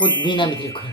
곧 미남이 될 거야.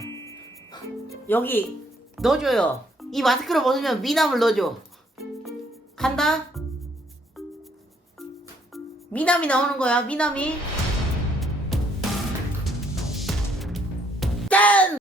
여기 넣어줘요. 이 마스크를 벗으면 미남을 넣어줘. 간다. 미남이 나오는 거야. 미남이. 짠!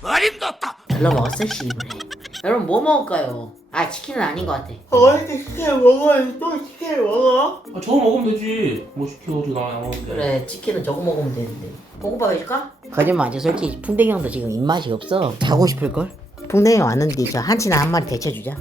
어림없다. 별로 먹었어 씨발. 여러분 뭐 먹을까요? 아 치킨은 아닌 것 같아. 어디 치킨 먹어요? 또 치킨 먹어? 아, 저거 먹으면 되지. 뭐 시켜가지고 나안 먹는데. 그래 치킨은 저거 먹으면 되는데 볶음밥 해줄까? 거짓말이야 솔직히 풍뎅이 형도 지금 입맛이 없어 자고 싶을 걸? 풍뎅이 형 왔는데 저 한치나 한 마리 데쳐주자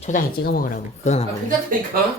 초장에 찍어 먹으라고 그건 아, 안 먹어 괜찮다니까.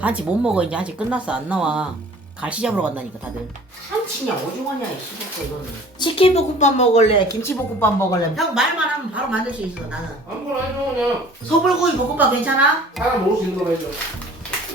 한치 못 먹어 이제 한치 끝났어 안 나와 갈치 잡으러 간다니까 다들 한치냐 오징어냐 이 씨발 이거는 치킨 볶음밥 먹을래 김치 볶음밥 먹을래 형 말만 하면 바로 만들 수 있어 나는 아무거나 해줘 그냥. 소불고기 볶음밥 괜찮아? 사람 먹을 수 있는 거 해줘.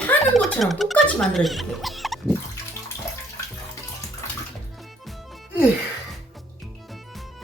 하는 것처럼 똑같이 만들어줄게 으.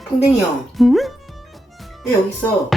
풍뎅이 형 응? 왜 여기 있어?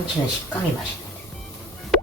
한치는 식감이 맛있는데.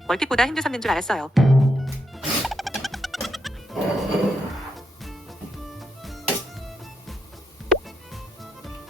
얼핏보다 핸드 샀는 줄 알았어요.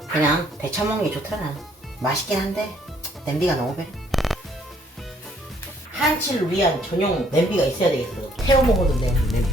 그냥 데쳐 먹는 게 좋더라 나는 맛있긴 한데 냄비가 너무 배려. 한치를 위한 전용 냄비가 있어야 되겠어. 태워 먹어도 되는 냄비.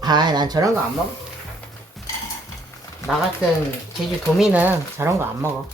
아 난 저런 거 안 먹어 나 같은 제주 도민은 저런 거 안 먹어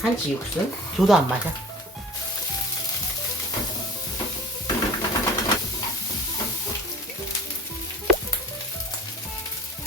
한치 육수? 줘도 안 맞아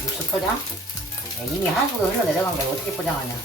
육수 포장? 야, 이미 한 속에 흘러내려간 걸 어떻게 포장하냐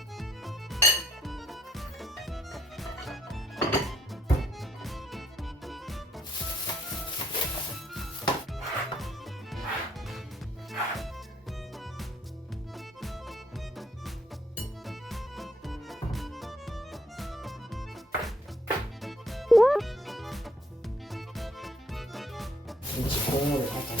김치 국물을 살짝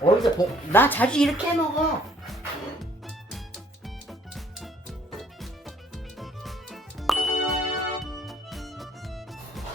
어디서 보... 나 자주 이렇게 해 먹어.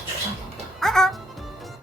초장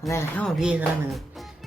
내가 형을 위해서는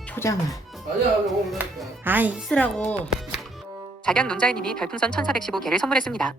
초장을. 아니야 먹으면 되니까. 아니 있으라고. 작양 논자이님이 별풍선 1415개를 선물했습니다.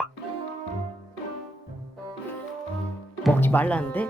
먹지 말라는데?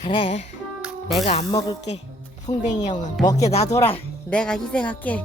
그래 내가 안 먹을게 풍뎅이 형은 먹게 놔둬라 내가 희생할게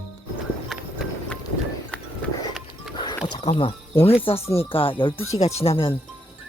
어 잠깐만 오늘 쐈으니까 12시가 지나면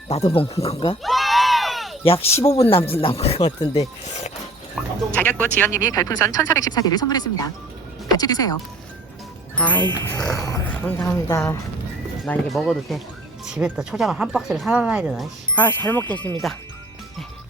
나도 먹는 건가? 약 15분 남짓 남은 것 같은데 작약꽃 지연님이 별풍선 1414개를 선물했습니다. 같이 드세요. 아이고 감사합니다 나 이제 먹어도 돼 집에다 초장을 한 박스를 사놔야 되나 아 잘 먹겠습니다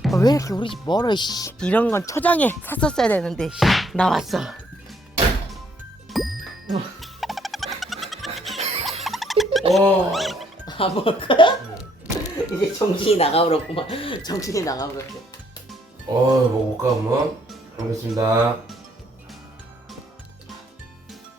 아, 왜 이렇게 우리 집 멀어 씨. 이런 건 초장에 샀었어야 되는데 씨. 나왔어 와. 아 먹을 거야? 이제 정신이 나가버렸구만 정신이 나가버렸어 어 먹어볼까 한번. 잘.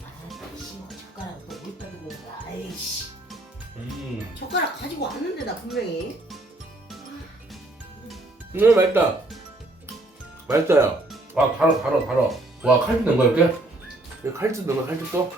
아이씨 젓가락 또 거야 아이씨 음. 젓가락 가지고 왔는데 나 분명히 음 맛있다. 맛있어요. 와 달아 달아 달아. 와 칼집 넣은 거야 이렇게? 이렇게 칼집 넣은 거 칼집 또?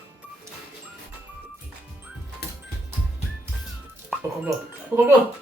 어 잠깐만. 어 잠깐만.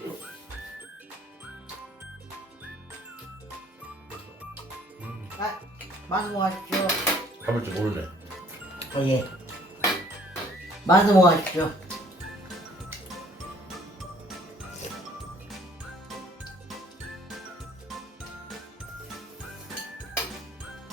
아 마스 모아십시오 잡을 줄 모르네. 어예 마스 모아십시오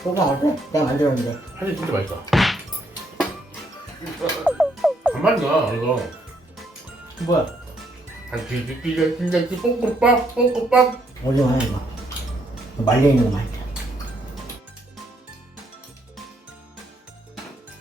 소장 어때? 내가 만들었는데 칼집 진짜 맛있다. 간만이야 이거. 뭐야? 한 뒤집기가 진짜 뽕뽕빡 뽕뽕빡. 오징어야 이거 말려있는 거 맛있다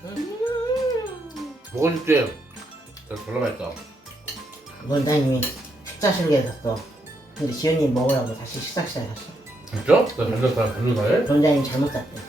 음 먹어줄게. 진짜 졸라 맛있다. 원장님이 식사실에 있었어. 근데 지현님 먹으라고 다시 식사실에 갔어. 진짜? 나 변호사 변호사에? 원장님 잘못 잤대.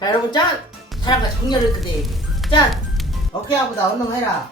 자 여러분 짠! 사랑과 정열을 그대 짠! 어깨하고다 운동해라.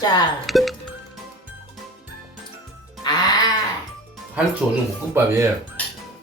짠! 아! 한치 오줌 볶음밥이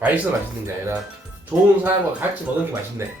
맛있어 맛있는 게 아니라 좋은 사람과 같이 먹는 게 맛있네.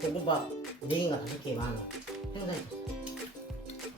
볶음밥 4개인가 5개 많아. 생각이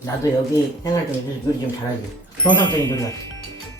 나도 여기 생활 좀 요즘 요리 좀 잘하지. 정상적인 요리 같지.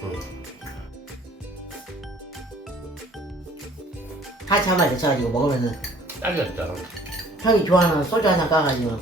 응. 같이 한마디 데쳐가지고 먹으면은 진짜. 형이 좋아하는 소주 하나 까가지고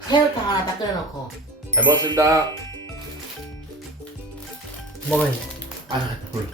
새우탕 하나 딱 끓여놓고 잘 먹었습니다. 먹어야 돼. 아 몰라.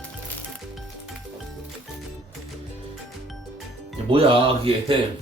이게 뭐야 그게?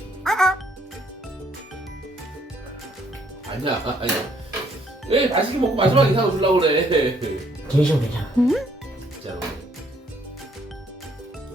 아니야 아니야. 왜 맛있게 먹고 마지막에 이상을 주려고 그래? 진심 괜찮아. 진짜로.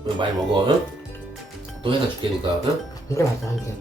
왜 많이 먹어? 응? 또 해다 줄게니까. 응? 진짜 맛있어 한테.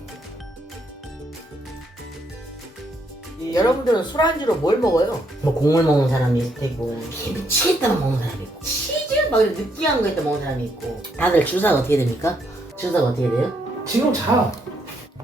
여러분들은 술안주로 뭘 먹어요? 뭐 국물 먹는 사람이 있을 테고 미치겠다 먹는 사람이 있고 치즈 막 이런 느끼한 거 있다 먹는 사람이 있고 다들 주사가 어떻게 됩니까? 주사가 어떻게 돼요? 지금 자.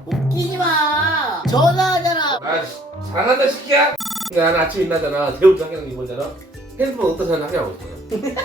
웃기지 마 전화하잖아 아 씨, 잘한다 새끼야. 나는 아침에 일어나잖아. 대우도 학교 이거잖아. 핸드폰 어디다 사는 학교하고 있잖아.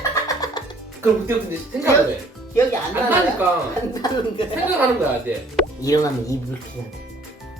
그럼 그때부터 이제 생각을 해. 기억이 안 안 나요? 나니까 안 나는 거야 생각하는 거야 이제. 일어나면 이불 피한다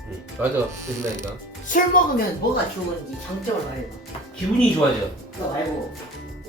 응 맞아. 그런다니까. 술 먹으면 뭐가 좋은지 장점을 말해봐 기분이 좋아져. 그거 말고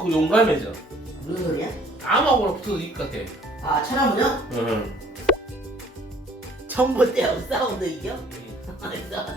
그 용감해져. 무슨 소리야? 아무하고나 붙어도 이길 것 같아. 아 천하무죠? 응. 전봇대하고 싸워도 이겨?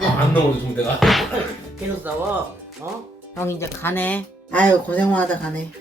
안 넘어져 좀 내가. 계속 싸워 어? 형 이제 가네 아유 고생만 하다 가네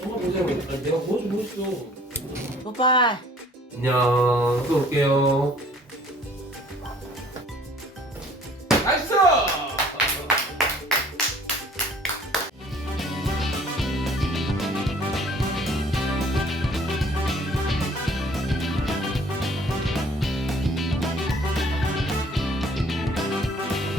정말 보세요. 내가 뭐지 멋있어. 오빠 안녕. 또 올게요.